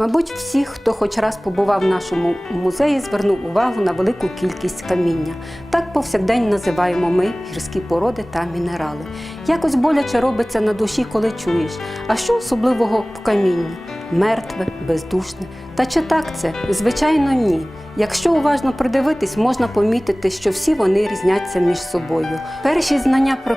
Мабуть, всі, хто хоч раз побував в нашому музеї, звернув увагу на велику кількість каміння. Так повсякдень називаємо ми гірські породи та мінерали. Якось боляче робиться на душі, коли чуєш. А що особливого в камінні? Мертве, бездушне. Та чи так це? Звичайно, ні. Якщо уважно придивитись, можна помітити, що всі вони різняться між собою. Перші знання про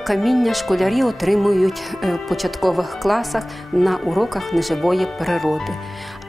каміння школярі отримують е, в початкових класах на уроках неживої природи,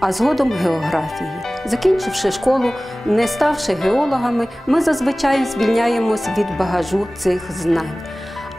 а згодом географії. Закінчивши школу, не ставши геологами, ми зазвичай звільняємось від багажу цих знань,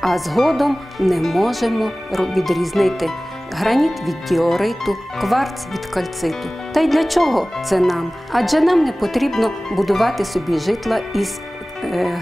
а згодом не можемо відрізнити граніт від діориту, кварц від кальциту. Та й для чого це нам? Адже нам не потрібно будувати собі житла із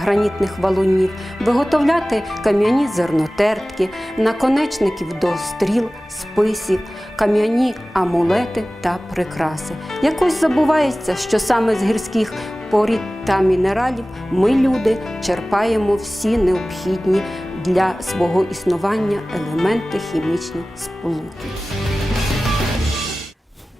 гранітних валунів, виготовляти кам'яні зернотертки, наконечників до стріл, списів, кам'яні амулети та прикраси. Якось забувається, що саме з гірських порід та мінералів ми, люди, черпаємо всі необхідні для свого існування елементи хімічні сполуки.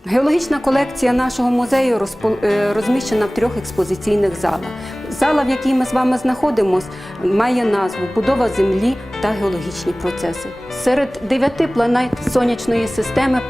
Геологічна колекція нашого музею е, розміщена в трьох експозиційних залах. Зала, в якій ми з вами знаходимося, має назву Будова Землі та геологічні процеси. Серед дев'яти планет сонячної системи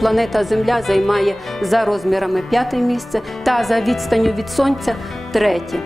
планета Земля займає за розмірами п'яте місце та за відстанню від Сонця третє.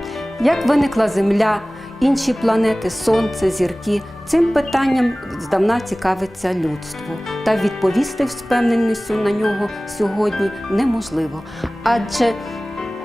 Як виникла Земля, інші планети, сонце, зірки. Цим питанням здавна цікавиться людство, та відповісти з впевненістю на нього сьогодні неможливо. Адже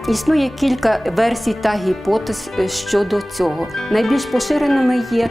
існує кілька версій та гіпотез е, щодо цього. Найбільш поширеними є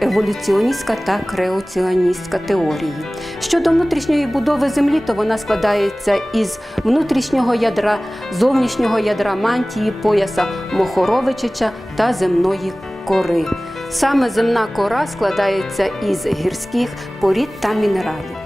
еволюціоністська та креаціоністська теорії. Щодо внутрішньої будови Землі, то вона складається із внутрішнього ядра, зовнішнього ядра мантії, пояса Мохоровичича та земної кори. Саме земна кора складається із гірських порід та мінералів.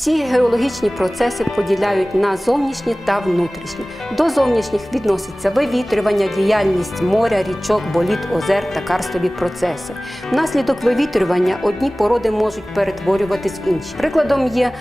Всі геологічні процеси поділяють на зовнішні та внутрішні. До зовнішніх відноситься вивітрювання, діяльність моря, річок, боліт, озер та карстові процеси. Внаслідок вивітрювання одні породи можуть перетворюватись в інші. Прикладом є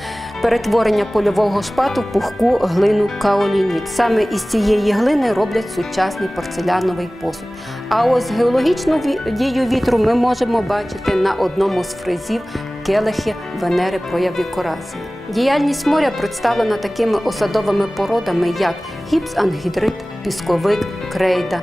перетворення польового шпату в пухку глину каолініт. Саме із цієї глини роблять сучасний порцеляновий посуд. А ось геологічну дію вітру ми можемо бачити на одному з фрезів келихи Венери прояві корації. Діяльність моря представлена такими осадовими породами, як гіпс-ангідрит, пісковик, крейда,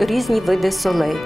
різні види солей.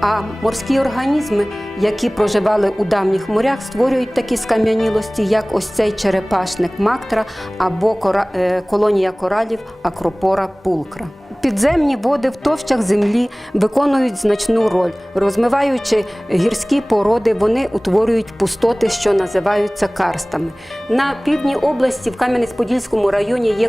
А морські організми, які проживали у давніх морях, створюють такі скам'янілості, як ось цей черепашник Мактра або е, колонія коралів Акропора пулкра. Підземні води в товщах землі виконують значну роль. Розмиваючи гірські породи, вони утворюють пустоти, що називаються карстами. На півдні області в Кам'янець-Подільському районі є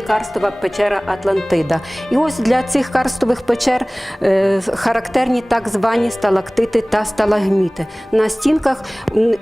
карстова печера Атлантида. І ось для цих карстових печер е, характерні так звані сталактити та сталагміти. На стінках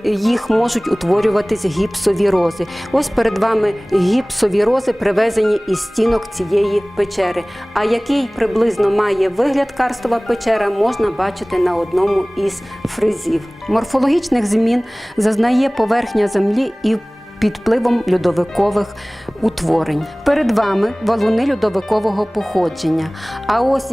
їх можуть утворюватись гіпсові рози. Ось перед вами гіпсові рози привезені із стінок цієї печери. А який приблизно має вигляд карстова печера, можна бачити на одному із фрезів. Морфологічних змін зазнає поверхня землі і під впливом льодовикових утворень. Перед вами валуни льодовикового походження. А ось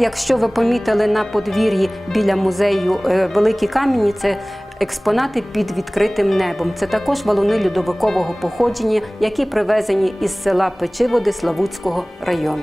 якщо ви помітили на подвір'ї біля музею е, великі камені, це експонати під відкритим небом. Це також валуни льодовикового походження, які привезені із села Печиводи Славутського району.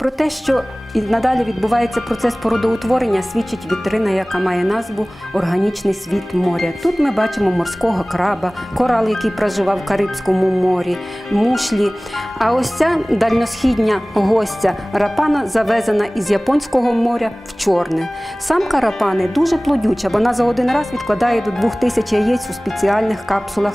Про те, що і надалі відбувається процес породоутворення, свідчить вітрина, яка має назву Органічний світ моря. Тут ми бачимо морського краба, корал, який проживав в Карибському морі, мушлі. А ось ця дальносхідня гостя рапана завезена із Японського моря в Чорне. Самка рапани дуже плодюча, вона за один раз відкладає до двох тисяч яєць у спеціальних капсулах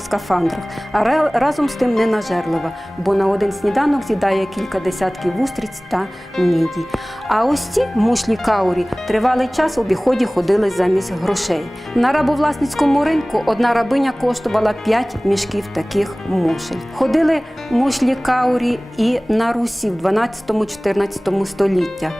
скафандрах, а разом з тим не нажерлива, бо на один сніданок з'їдає кілька десятків вустриць та мідій. А ось ці мушлі каурі тривалий час в обіході ходили замість грошей. На рабовласницькому ринку одна рабиня коштувала 5 мішків таких мушель. Ходили мушлі каурі і на Русі в 12-14 століттях.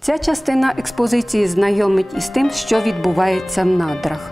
Ця частина експозиції знайомить із тим, що відбувається в надрах.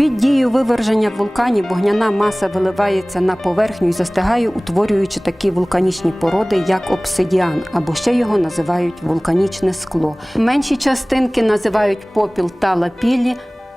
Під дією виверження вулканів вогняна маса виливається на поверхню і застигає, утворюючи такі вулканічні породи, як обсидіан, або ще його називають вулканічне скло. Менші частинки називають попіл та лапілі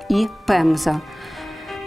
і пемза.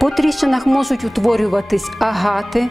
По тріщинах можуть утворюватись агати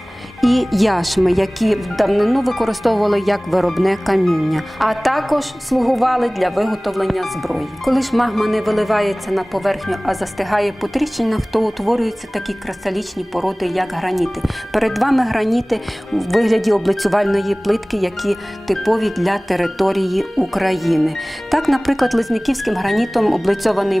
і яшми, які в давнину використовували як виробне каміння, а також слугували для виготовлення зброї. Коли ж магма не виливається на поверхню, а застигає по тріщинах, то утворюються такі кристалічні породи, як граніти. Перед вами граніти в вигляді облицювальної плитки, які типові для території України. Так, наприклад, Лизниківським гранітом облицьований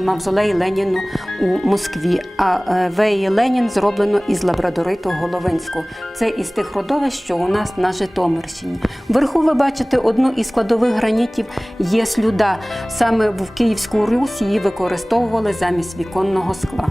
мавзолей Леніну у Москві, а е, Веї Ленін зроблено із лабрадориту Головинського. Із тих родовищ, що у нас на Житомирщині. Вверху ви бачите одну із складових гранітів є слюда. Саме в Київську Русь її використовували замість віконного скла.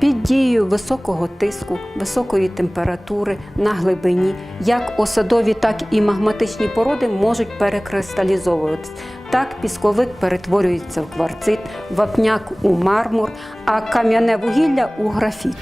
Під дією високого тиску, високої температури на глибині, як осадові, так і магматичні породи можуть перекристалізовуватись. Так пісковик перетворюється в кварцит, вапняк у мармур, а кам'яне вугілля у графіт.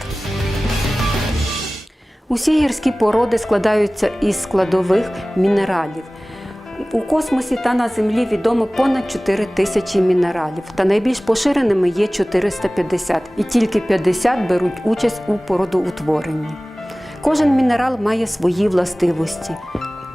Усі гірські породи складаються із складових мінералів. У космосі та на землі відомо понад 4 тисячі мінералів, та найбільш поширеними є 450, і тільки 50 беруть участь у породоутворенні. Кожен мінерал має свої властивості: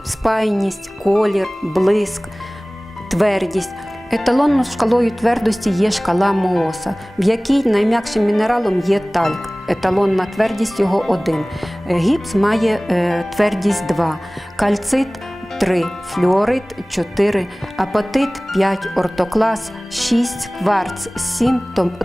спайність, колір, блиск, твердість. Еталонною шкалою твердості є шкала Мооса, в якій найм'якшим мінералом є тальк. Еталонна твердість його 1. Гіпс має е, твердість 2, кальцит 3, флюорит 4, апатит 5, ортоклас 6, кварц 7,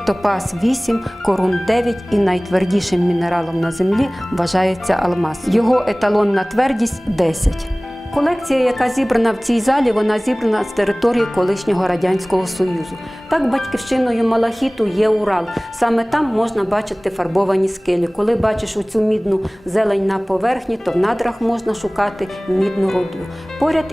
топаз 8, корун 9 і найтвердішим мінералом на землі вважається алмаз. Його еталонна твердість 10. Колекція, яка зібрана в цій залі, вона зібрана з території колишнього радянського союзу. Так, батьківщиною малахіту є Урал. Саме там можна бачити фарбовані скелі. Коли бачиш оцю мідну зелень на поверхні, то в надрах можна шукати мідну руду. Поряд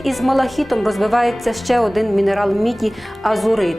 із малахітом розвивається ще один мінерал міді азурит.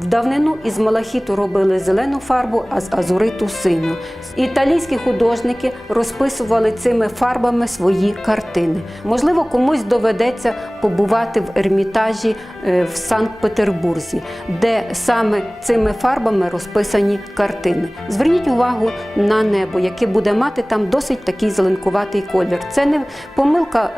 В давнину із малахіту робили зелену фарбу, а з азуриту синю. Італійські художники розписували цими фарбами свої картини. Можливо, комусь доведеться побувати в ермітажі е, в Санкт-Петербурзі, де саме цими фарбами розписані картини. Зверніть увагу на небо, яке буде мати там досить такий зеленкуватий колір. Це не помилка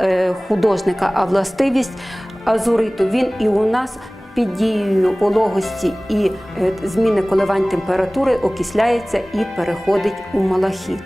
е, художника, а властивість азуриту. Він і у нас під дією вологості і е, зміни коливань температури окисляється і переходить у малахіт.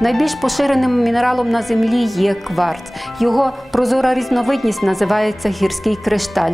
Найбільш поширеним мінералом на землі є кварц. Його прозора різновидність називається гірський кришталь,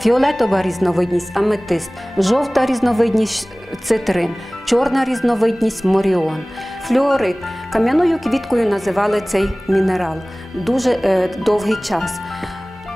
фіолетова різновидність аметист, жовта різновидність цитрин, чорна різновидність моріон. Флюорит кам'яною квіткою називали цей мінерал дуже е, довгий час.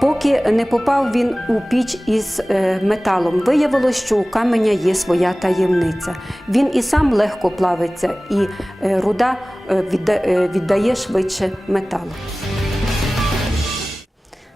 Поки не попав він у піч із е, металом, виявилось, що у каменя є своя таємниця. Він і сам легко плавиться, і е, руда е, відда- віддає швидше металу.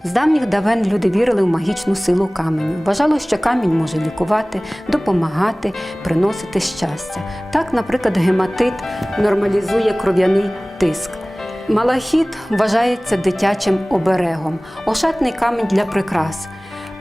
З давніх давен люди вірили в магічну силу каменю. Вважало, що камінь може лікувати, допомагати, приносити щастя. Так, наприклад, гематит нормалізує кров'яний тиск. Малахіт вважається дитячим оберегом, ошатний камінь для прикрас.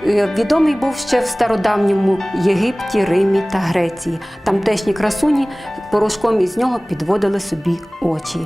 Е, Відомий був ще в стародавньому Єгипті, Римі та Греції. Тамтешні красуні порошком із нього підводили собі очі.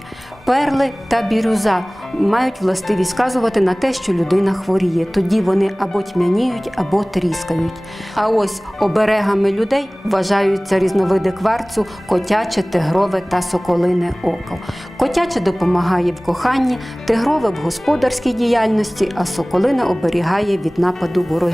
Перли та бірюза мають властивість вказувати на те, що людина хворіє. Тоді вони або тьмяніють, або тріскають. А ось оберегами людей вважаються різновиди кварцу, котяче, тигрове та соколине око. Котяче допомагає в коханні, тигрове в господарській діяльності, а соколина оберігає від нападу ворогів.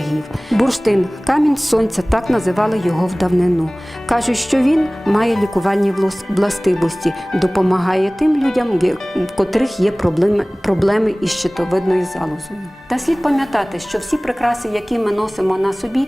Бурштин камінь сонця, так називали його в давнину. Кажуть, що він має лікувальні влас- властивості, допомагає тим людям, в котрих є проблеми, проблеми із щитовидною залозою. Та слід пам'ятати, що всі прикраси, які ми носимо на собі,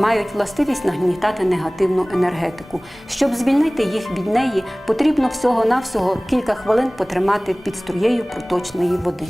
мають властивість нагнітати негативну енергетику. Щоб звільнити їх від неї, потрібно всього-навсього кілька хвилин потримати під струєю проточної води.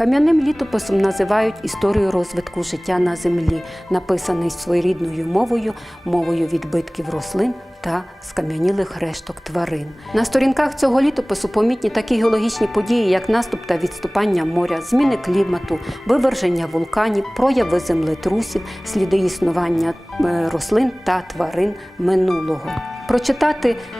Кам'яним літописом називають історію розвитку життя на землі, написаний своєрідною мовою, мовою відбитків рослин та скам'янілих решток тварин. На сторінках цього літопису помітні такі геологічні події, як наступ та відступання моря, зміни клімату, виверження вулканів, прояви землетрусів, сліди існування е, рослин та тварин минулого. Прочитати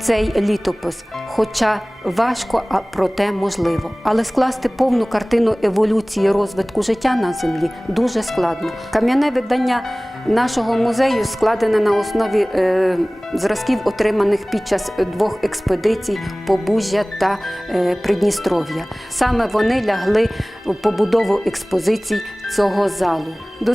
цей літопис, хоча важко, а проте можливо. Але скласти повну картину еволюції розвитку життя на землі дуже складно. Кам'яне видання нашого музею складене на основі е, зразків, отриманих під час двох експедицій Побужжя та е, Придністров'я. Саме вони лягли в побудову експозицій цього залу. До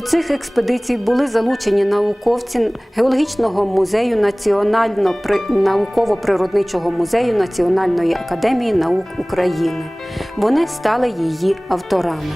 цих експедицій були залучені науковці геологічного музею Національно науково-природничого музею Національної академії наук України. Вони стали її авторами.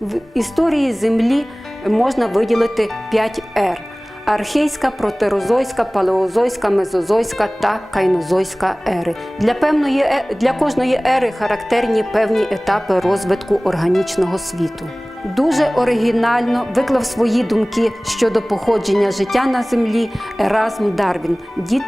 В історії Землі можна виділити 5 ер: архейська, протерозойська, палеозойська, мезозойська та кайнозойська ери. Для певної е- для кожної ери характерні певні етапи розвитку органічного світу. Дуже оригінально виклав свої думки щодо походження життя на землі Еразм Дарвін, дід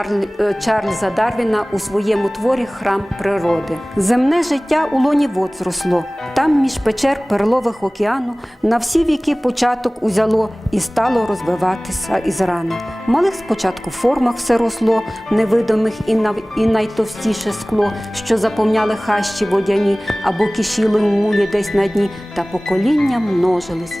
е, Чарльза Дарвіна у своєму творі Храм природи. Земне життя у лоні вод зросло. Там між печер перлових океану на всі віки початок узяло і стало розвиватися із рана. Малих спочатку формах все росло, невидимих і, нав... і найтовстіше скло, що заповняли хащі водяні або кишіли мулі десь на дні, та покоління множились,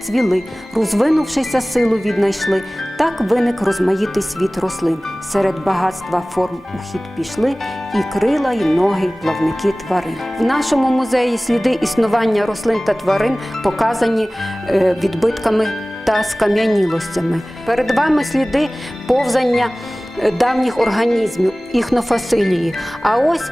цвіли, розвинувшися силу віднайшли. Так виник розмаїтий світ рослин. Серед багатства форм у хід пішли і крила, і ноги, і плавники тварин. В нашому музеї сліди існування рослин та тварин показані е, відбитками та скам'янілостями. Перед вами сліди повзання е, давніх організмів, іхнофасилії. А ось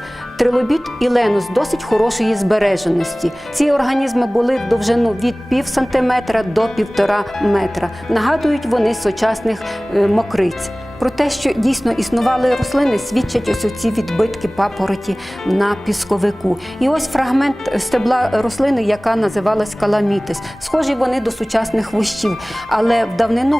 трилобіт і ленус досить хорошої збереженості. Ці організми були в довжину від пів сантиметра до півтора метра. Нагадують вони сучасних е, мокриць. Про те, що дійсно існували рослини, свідчать ось ці відбитки папороті на пісковику. І ось фрагмент стебла рослини, яка називалась каламітис. Схожі вони до сучасних хвощів, але в давнину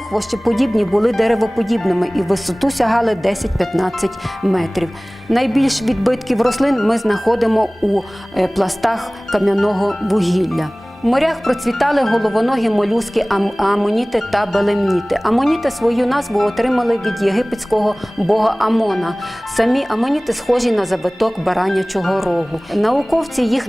хвощеподібні були деревоподібними і висоту сягали 10-15 метрів. Найбільш відбитків рослин ми знаходимо у е, пластах кам'яного вугілля. В морях процвітали головоногі молюски, ам- амоніти та белемніти. Амоніти свою назву отримали від єгипетського бога Амона. Самі амоніти схожі на завиток баранячого рогу. Науковці їх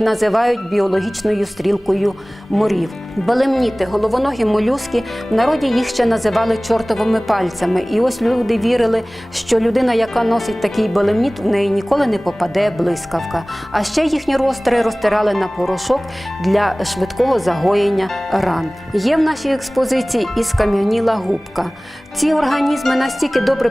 називають біологічною стрілкою морів. Белемніти, головоногі молюски, в народі їх ще називали чортовими пальцями. І ось люди вірили, що людина, яка носить такий белемніт, в неї ніколи не попаде блискавка. А ще їхні ростри розтирали на порошок для швидкого загоєння ран. Є в нашій експозиції і скам'яніла губка. Ці організми настільки добре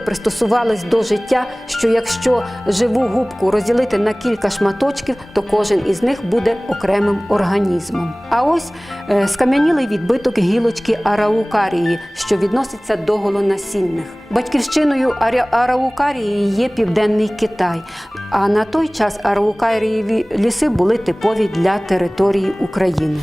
пристосувались до життя, що якщо живу губку розділити на кілька шматочків, то кожен із них буде окремим організмом. А ось е, скам'янілий відбиток гілочки араукарії, що відноситься до голонасінних. Батьківщиною араукарії є південний Китай. А на той час араукарієві ліси були типові для території України.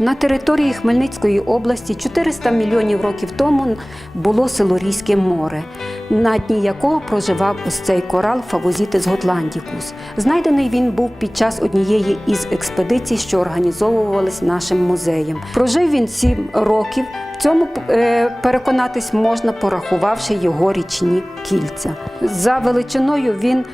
На території Хмельницької області 400 мільйонів років тому було Силурійське море, на дні якого проживав ось цей корал Фавозітис готландікус. Знайдений він був під час однієї із експедицій, що організовувались нашим музеєм. Прожив він 7 років. Цьому е, переконатись можна, порахувавши його річні кільця. За величиною він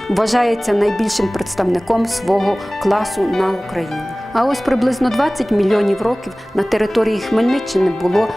вважається найбільшим представником свого класу на Україні. А ось приблизно 20 мільйонів років на території Хмельниччини було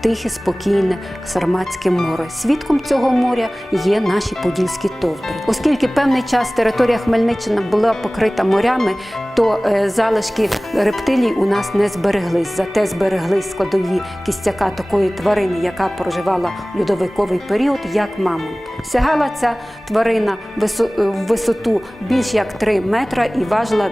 тихе, спокійне Сарматське море. Свідком цього моря є наші подільські товтри. Оскільки певний час територія Хмельниччини була покрита морями, то е, залишки рептилій у нас не збереглись. Зате збереглись складові кістяка такої тварини, яка проживала льодовиковий період, як мамонт. Сягала ця тварина е, в висоту більш як 3 метра і важила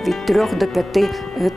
від 3 до 5 е,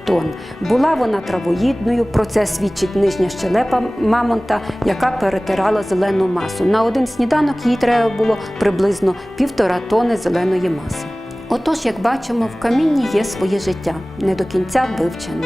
тонн. Була вона травоїдною, про це свідчить нижня щелепа мамонта, яка перетирала зелену масу. На один сніданок їй треба було приблизно півтора тони зеленої маси. Отож, як бачимо, в камінні є своє життя, не до кінця вивчене.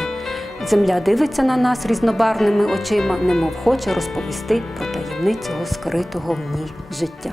Земля дивиться на нас різнобарвними очима, немов хоче розповісти про таємницю скритого в ній життя.